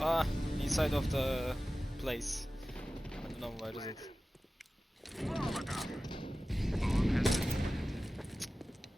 Ah, inside of the place. I don't know where is it.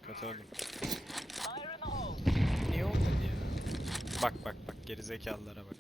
Kötü. Niye olmadı ya? Bak bak bak gerizekalılara bak.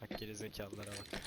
Bak gerizekalılara bak.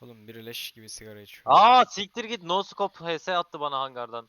Oğlum biri leş gibi sigara içiyor. Aa siktir git no scope HS attı bana hangardan.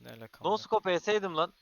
Ne alaka? No scope HS'ydim lan.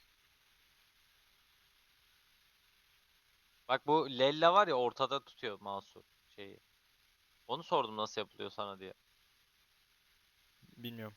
Bak bu Lella var ya ortada tutuyor mouse'u şeyi. Onu sordum nasıl yapılıyor sana diye. Bilmiyorum.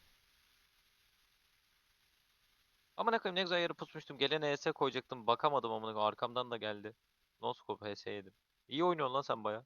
Ama ne koyayım ne güzel yere pusmuştum. Gelen HS koyacaktım. Bakamadım amına koyayım. Arkamdan da geldi. No scope HS yedim. İyi oynuyorsun lan sen baya.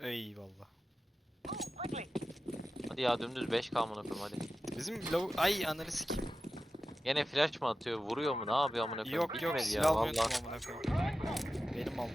Eyvallah. Hadi ya dümdüz 5 amına koyayım hadi. Bizim lavuk... Ay ananı sikeyim. Gene flash mı atıyor? Vuruyor mu? Ne yapıyor amına koyayım? Yok yok Bitmedi silah ya amına koyayım. Benim aldım.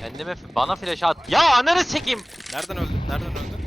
Kendime f- bana flash at. Ya ananı sikeyim. Nereden öldün? Nereden öldün?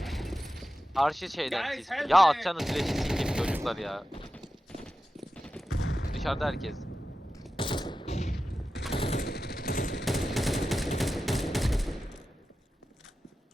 Karşı şeyden. Guys, siz- help Ya me. atacağınız flash'i sikeyim çocuklar ya. Dışarıda herkes.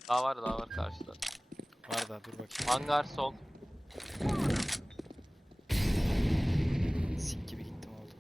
Daha var daha var karşıda. Var da dur bakayım. Hangar sol. Sik gibi gittim oldu.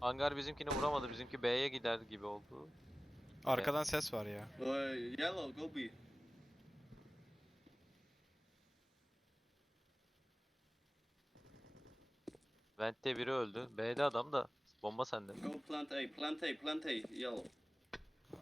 Hangar bizimkini vuramadı. Bizimki B'ye gider gibi oldu. Arkadan ses var ya. Yellow, go B. Vent'te biri öldü. B'de adam da. Bomba sende. Go plant A, plant A, plant A, yellow.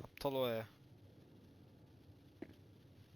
Aptal o ya.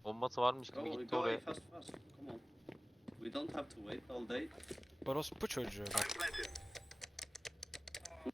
Bombası varmış gibi gitti go A oraya. fast, fast. Come on. We don't have to wait all day. Orospu çocuğu bak.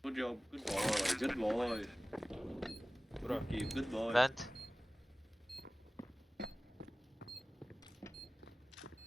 Good job, good boy, good boy. Bro. Good boy. Vent.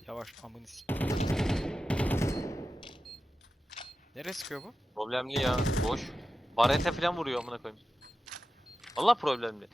Yavaş amını sik. Nereye sıkıyor bu? Problemli ya. Boş. Barete falan vuruyor amına koyayım. Allah problemli.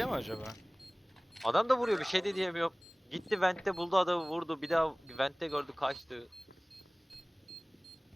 Hile mi acaba? Adam da vuruyor bir şey de diyemiyorum. Gitti Vent'te buldu adamı vurdu. Bir daha Vent'te gördü kaçtı.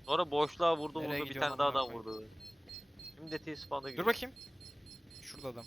Sonra boşluğa vurdu Nereye vurdu bir tane daha amına da vurdu. Şimdi de T-spawn'a Dur gidiyor. bakayım. Şurada adam.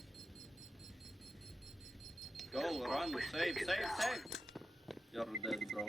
Go, run, save, save, save. You're dead, bro.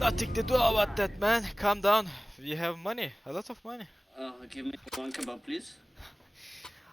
Nothing to do about that man. Calm down. We have money. A lot of money. Uh, give me one kebab, please.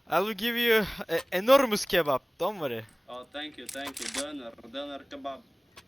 I will give you a enormous kebab. Don't worry. Oh, thank you, thank you. Döner, döner kebab.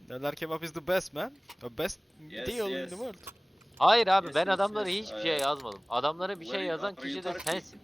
Döner kebab is the best man. The best Yes, deal in yes. the world. Hayır abi Yes, ben yes, adamlara yes, hiçbir şey yazmadım. Adamlara bir şey yazan kişi de sensin.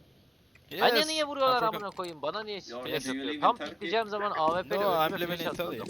Yes. Anne niye vuruyorlar amına koyayım? Bana niye do you atıyor? in Tam pikleyeceğim zaman AWP ile No, living flash in Italy. atıyor.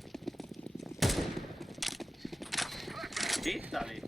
Italy.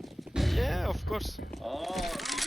Yeah, of course. Oh,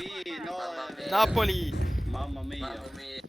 Vivi, no. eh, Napoli. Mamma mia. Mamma mia.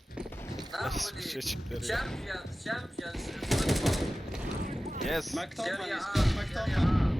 Champions, Champions football. Yes. McTominay, Scott Serie McTominay.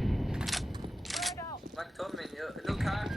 McTominay, hard.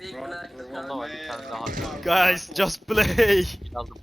Big black, var, bir tane daha. Guys, just play. Aldım.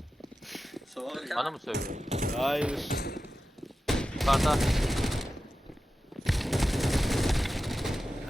Bana mı söylüyor? Hayır. Yukarıda.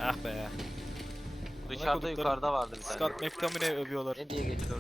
Ah be. Dışarıda koduklarım. yukarıda vardı bir tane. Scott McTominay övüyorlar. Ne diye geçiyor?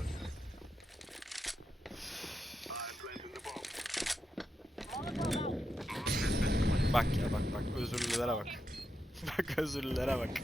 Bak ya bak bak özürlülere bak. bak özürlülere bak.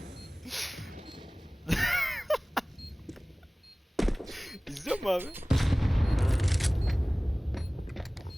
İzliyor musun abi?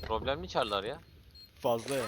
Problemli çarlar ya. Fazla ya.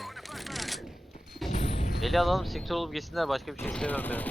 Eli alalım sektör olup gitsinler başka bir şey istemiyorum ben.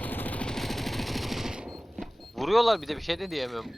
Vuruyorlar bir de bir şey de diyemiyorum.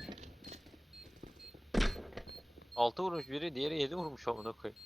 6 vurmuş biri, diğeri 7 vurmuş amına koyayım.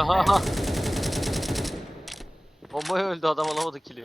Bombaya öldü adam alamadı kili.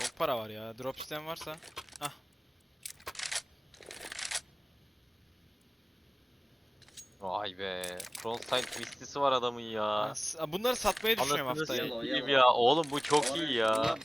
Çok para var ya. Drop sistem varsa. Ah. Vay be. Frontside twistisi var adamın ya. As- Bunları satmayı düşünüyorum Anasını haftaya. satayım. ya. Oğlum bu çok iyi ya.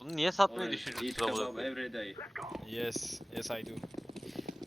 Bunu niye satmayı Orange, düşünüyorsun. Yes. Yes I do.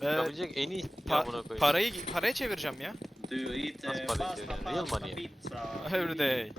Ee, Yapabilecek en iyi pa- amına koyayım. parayı paraya çevireceğim ya. Do you eat Nasıl uh, pasta, ediyor yani? Real pasta, money. pizza? Every day.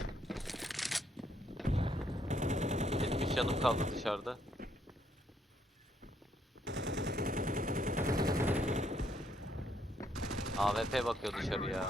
Benim üç yanım kaldı dışarıda. AWP bakıyor dışarıya.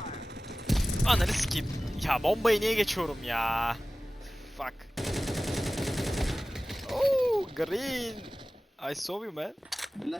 Ananı sikeyim. Ya bombayı niye geçiyorum ya? Fuck. Oh, green. I saw you man. No,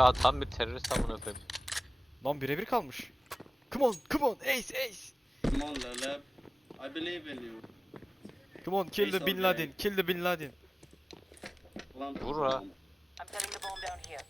Ya tam bir terörist amına koyayım. Lan birebir kalmış. Come on, come on, ace, ace. Come on, Lelep. I believe in you. Come on, kill the Ace Bin okay. Laden, kill the Bin Laden. Plant Vur ha. bomb. I'm setting the bomb down here.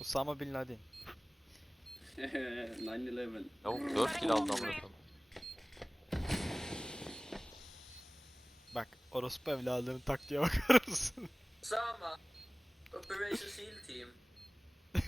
Osama Bin Laden. 9-11. Yavuk 4 kill aldı amına koyayım. Bak, orospu evladının taktiğe bakar mısın? Sama. Operation SEAL Team.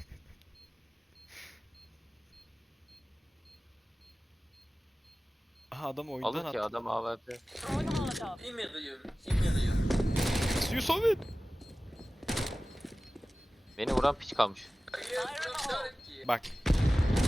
Aha adam oyundan Alın ki attı. adam AWP. Throwing a Molotov. Imirium. Imirium. You saw it. Beni vuran piç kalmış. Turkey? Bak.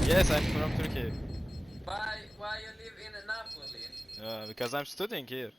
Yes, I'm from Turkey. Why, why you live in Napoli? Uh, because I'm studying here.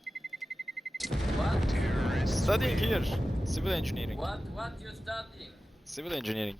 What? Studying here. Civil engineering. What, what you studying? Civil engineering.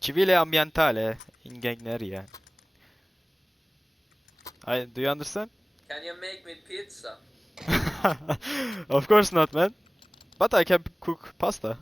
Civile ambientale. Ingegneria. I, do you understand? Can you make me pizza? of course not, man. But I can cook pasta.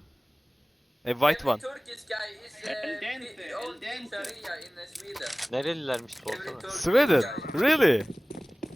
A white Every one. Turkish guy is El uh, dente, pi- el dente. pizzeria in Sweden. Nerelilermiş Every sorsana. Turkish Sweden? guy. Really? Yes,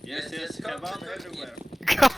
Yes, yes, yes, come to kebab Turkey. everywhere. Come,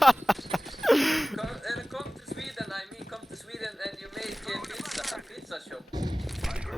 uh, come to Sweden, I mean come to Sweden and you make a pizza, pizza shop.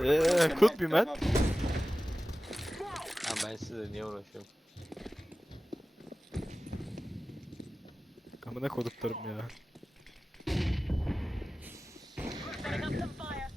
yeah, could be, man. Ha ben size niye uğraşıyorum? Amına koduklarım ya. Setting up some fire.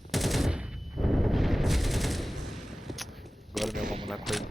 Görmüyorum amına koyayım.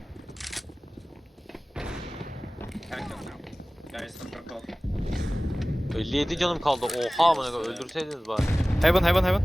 Kanka. Guys, kebab. 57 canım kaldı. Oha amına öldürseydiniz bari. Heaven, heaven, heaven.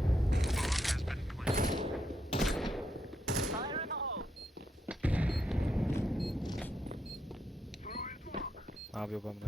Ne yapıyor bu amına?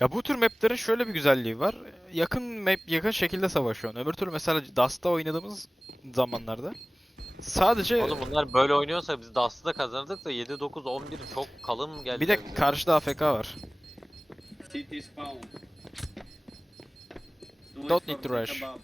Ya bu tür maplerin şöyle bir güzelliği var. Yakın map yakın şekilde savaşıyorsun. Öbür türlü mesela Dust'ta oynadığımız zamanlarda sadece Oğlum bunlar böyle oynuyorsa biz Dust'ı da kazanırdık da 7 9 11 çok kalın geldi. bir de karşıda AFK var. CT spawn. Do it Don't for need to the rush. kebab.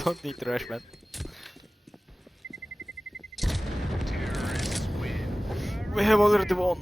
Don't need to rush man. We have already won.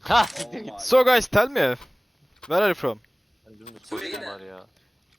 Ha siktir git. My So guys tell me, where are you from? Ben dümdüz koştum var ya.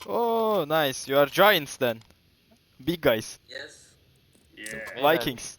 Oh nice, you are giants then. Big guys, Yes. Yeah. Vikings.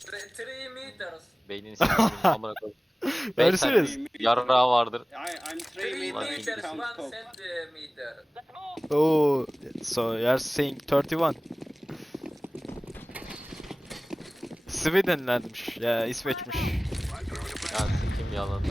Three, three meters. Beynini sikeyim amına koyayım. Serious? Yarrağı vardır. I, I'm 3 Three meters. Meters, one scope. centimeter. Oh, so you are saying 31. Swedenlermiş ya İsveç'miş. Ya sikim yalanını.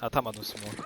Atamadım smoke.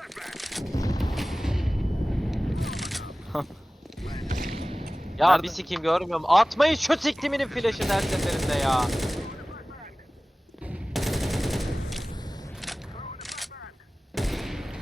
Ya Nerede? bir sikim görmüyorum. Atmayın şu siktiminin flash'ını her seferinde ya.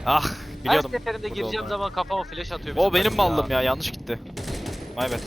Ah biliyordum. Her seferinde burada gireceğim olmayı. zaman kafama flash atıyor. O bizim benim takım mallım ya yanlış gitti. My bad.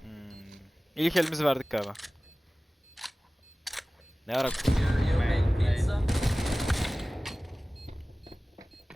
Hmm. İlk elimizi verdik galiba. Ne ara.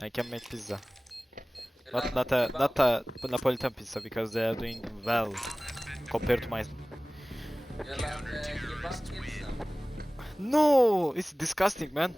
I can make pizza. Love not a not a Napolitan pizza because they are doing well compared to my. No, it's disgusting, man.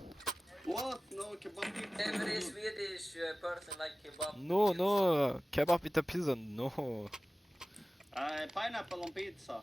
What? No, kebab pizza. Every Swedish uh, person like kebab. No pizza. no kebab with a pizza no. Uh, pineapple on pizza.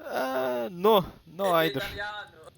Uh, no no either. Italiano.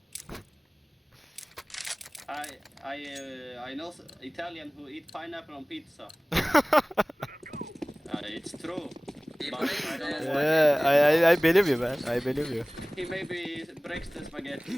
I I uh, I know Italian who eat pineapple on pizza. Uh, it's true. But I don't the know why. yeah, I, I I believe you man. I believe you. He maybe breaks the spaghetti.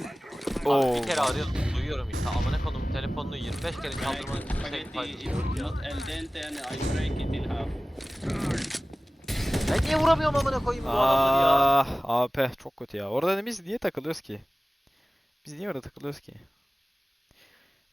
Oh. bir kere arıyorum duyuyorum işte amına konum telefonunu 25 kere Like, kaldırmanın tüm şey spaghetti faydası is yok ya. not al dente and I break it in half. Ben niye vuramıyorum amına koyayım bu adamları ya? Ah AP çok kötü ya. Orada biz niye takılıyoruz ki? Biz niye orada takılıyoruz ki?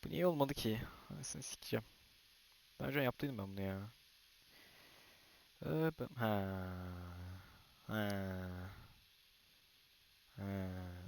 Bu niye olmadı ki? Anasını sikeceğim. Daha önce yaptıydım ben bunu ya. Ben- Ha. Ha. Ha.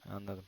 Anladım.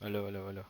Alo alo alo.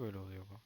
Böyle oluyor bu?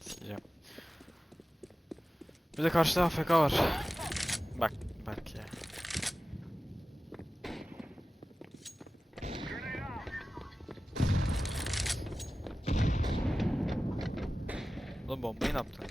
Sikeceğim. Bir de karşıda AFK var. Bak bak ya. Oğlum bombayı ne yaptın?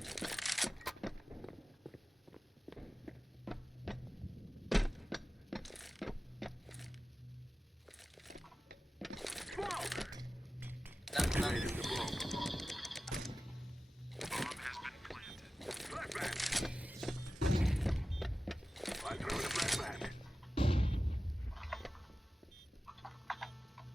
Knock, knock.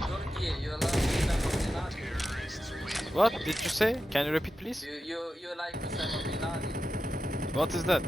Turkey, you love Osama bin Laden. What did you say? Can you repeat please? You, you, you like Osama bin Laden. What is that?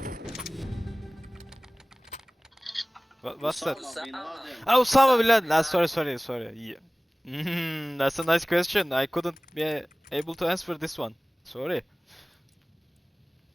What, what's that? Osama bin Laden. Oh, Osama bin Laden. Ah, sorry, sorry, sorry. Yeah. Mhm, that's a nice question. I couldn't be able to answer this one. Sorry.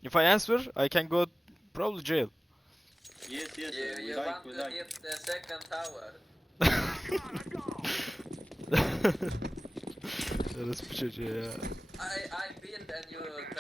If I answer, I can go probably jail. Yes, yes, You, we you like, want we to like. hit the second tower. Orası bu çocuğu ya. I, I build and you into.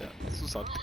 Ya sus artık.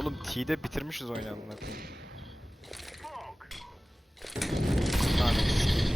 Oğlum T'de bitirmişiz oyunu amına koyayım. Ananı sikeyim.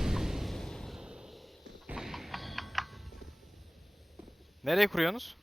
Nereye kuruyorsunuz?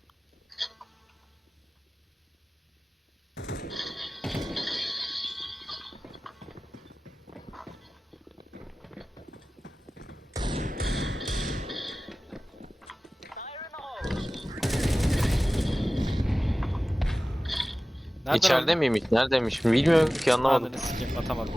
Nereden İçeride miymiş? Neredeymiş? Bilmiyorum ki anlamadım. Ananı sikeyim atamadım.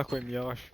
Amına koyayım yavaş.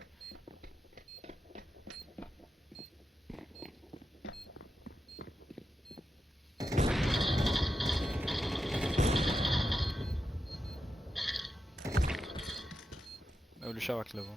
Ölüşe bak lavabo.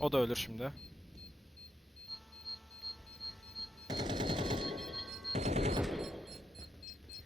O da ölür şimdi.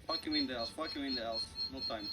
Fuck him in the house, fuck him in the house. No time.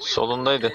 Solundaydı.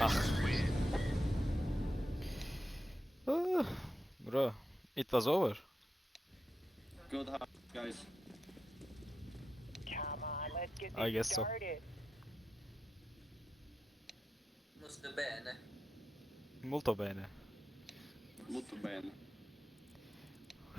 Ah. Ah, Bro. It was over. Good hard, guys. Come on, let's get I this guess so. started. Molto bene. Molto bene. Molto bene.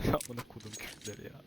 Ya buna kodum Kürtleri ya.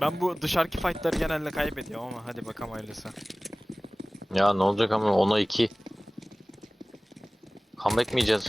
Ben bu dışarıki fightları genelde kaybediyorum ama hadi bakalım hayırlısı. Ya ne olacak ama 10'a 2. Comeback mi yiyeceğiz?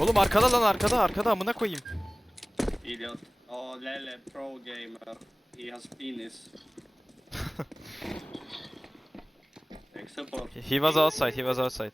Oğlum arkada lan arkada arkada amına koyayım. Idiot. Oh, Lele, pro gamer. He has penis. Except for He was outside, he was outside.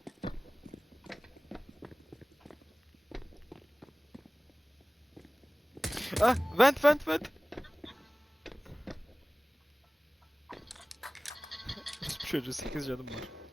Ah, vent vent vent. Çocuğu 8 canım var.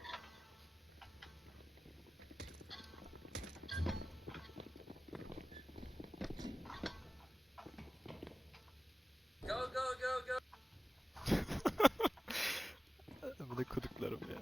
Bu da koduklarım ya.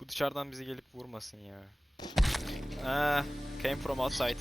Bu dışarıdan bizi gelip vurmasın ya. Ah, came from outside.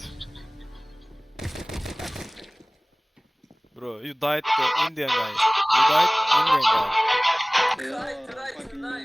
Bro, you died the Indian guy. You died Indian guy.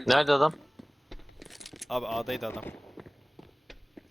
Nerede adam? Abi A'daydı adam.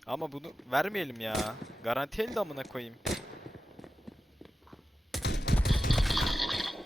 Ama bunu vermeyelim ya. Garanti elde amına koyayım.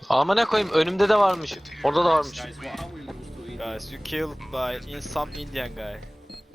Ama ne koyayım önümde de varmış. Orada da varmış. Guys, you killed by in some Indian guy.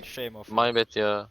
Shame of. My bad ya.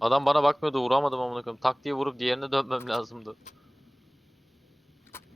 Adam bana bakmıyordu vuramadım amına koyayım. Tak diye vurup diğerine dönmem lazımdı.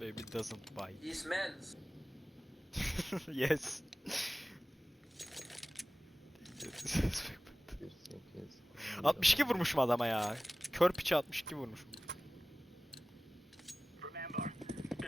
Baby doesn't buy. These men. yes. 62 vurmuşum adama ya. Kör piçe 62 vurmuşum. Remember, this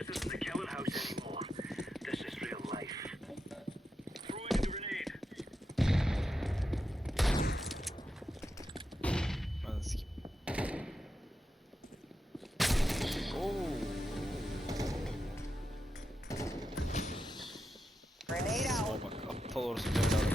isn't the killing house anymore. This is real life. Throwing a grenade. Ben sikeyim. Oo. Grenade out. Aa bak aptal orası evladı.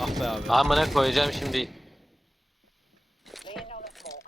Ah be abi. Amına koyacağım şimdi. Laying down the smoke.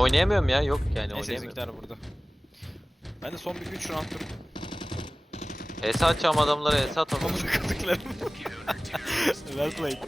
Oynayamıyorum ya yok yani Neyse oynayamıyorum. bizimkiler burada. Ben de son bir 3 round dur. Es atacağım adamlara es atamıyorum. Amına kırdıklarım. well played.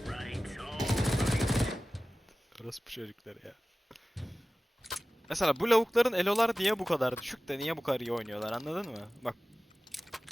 Orası bu çocuklar ya. Mesela bu lavukların elolar niye bu kadar düşük de niye bu kadar iyi oynuyorlar anladın mı? Bak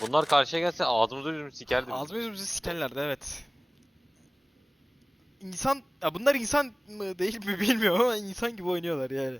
Bunlar karşıya gelse ağzımıza yüzümüzü sikerdi. bizi. ağzımız yüzümüzü sikerlerdi evet. İnsan, ya bunlar insan mı değil mi bilmiyorum ama insan gibi oynuyorlar yani.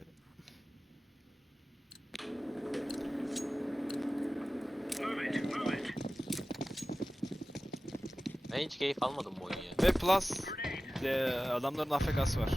Ben hiç keyif almadım bu oyunu ya. Ve plus e, adamların AFK'sı var.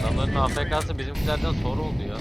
Adamların AFK'sı bizimkilerden sonra oldu ya.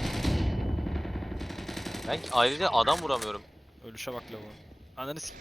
Ben ayrıca adam vuramıyorum. Ölüşe bak lavuğun. Ananı sik...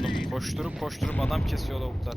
Oğlum koşturup koşturup adam kesiyor lavuklar.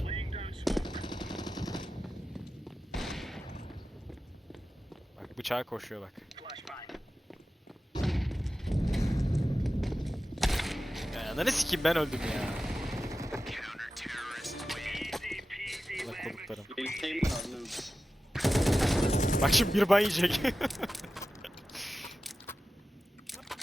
Bak bıçağa koşuyor bak. Ya ananı sikeyim ben öldüm ya. Lemon koduklarım. Bak şimdi bir ban yiyecek.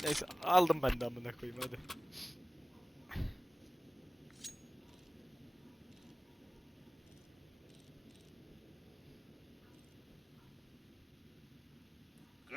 Neyse aldım ben de amına koyayım hadi.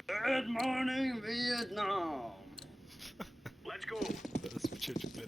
Good morning, Vietnam. Let's go. Orası çocukları.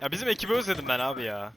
Ya bizim ekibi özledim ben abi ya.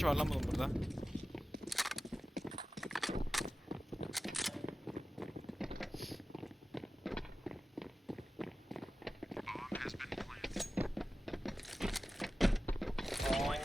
İşi var lan bunun burada?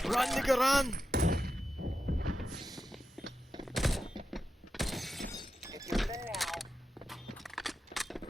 Run nigga run!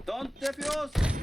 Don't defuse! No!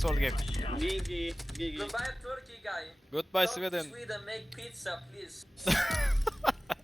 For the game. GG, GG. Goodbye, Turkey guy. Goodbye to Sweden. Sweden, make pizza, please.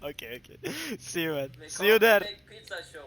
okay, okay. See you man. Make- See you there. Make pizza show.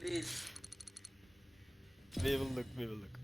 Please. We will look, we will look.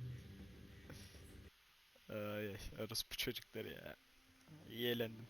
Ay, ay, orospu çocukları ya. İyi eğlendim.